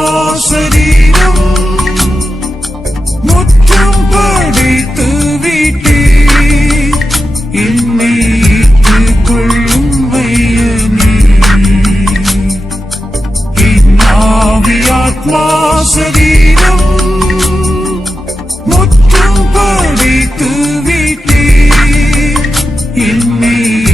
Dios sería.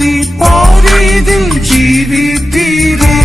ഓതി പോരീതിൽ ജീവിത്തീരേ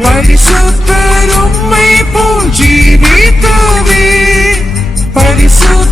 പരിശുദ്ധരുമ്മൈ പോൽ ജീവിത്തവേ പരിശുദ്ധ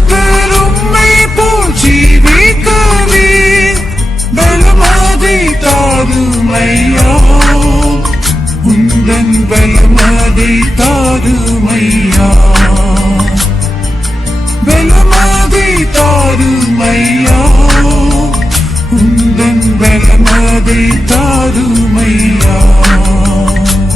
வைத்தாருமை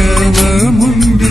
ഉത്സവമുണ്ട്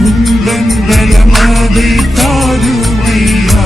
உங்கள் நலமாதை தாருமையா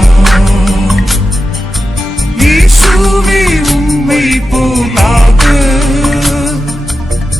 இயேசுவே உம்மை போலாக.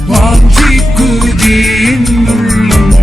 வாஞ்சிக்குதே என்னுள்ளும்.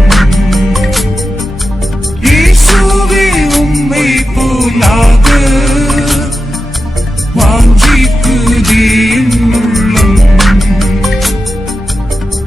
இயேசுவே உம்மை போலாக. வாஞ்சிக்குதே என்னுள்ளும்.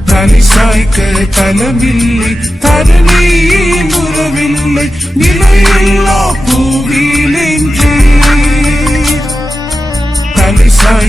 தலை சாய்க்க தலமில்லை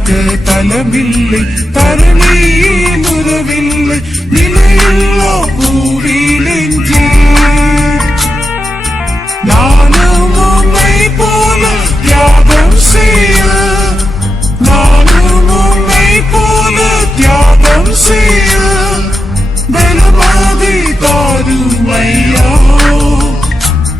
தடுக்க தலமில்லை தரணியே முறவில்லை நிலையில்லோ பூ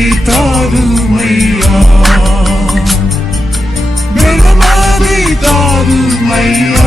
கருணை தாருமையா தாருமையா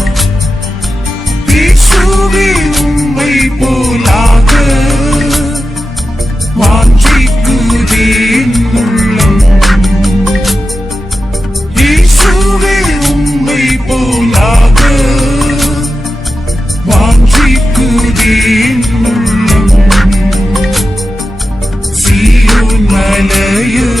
Gene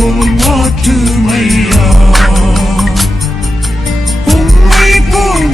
போல் மாற்றுமையா உம்மை போல்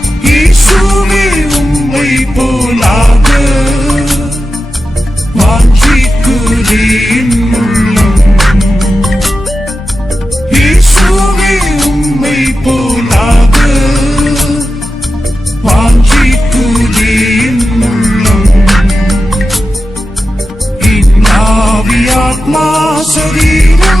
ആവിയാത്മാ ശരീരം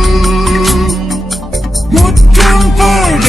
മുറ്റം പാട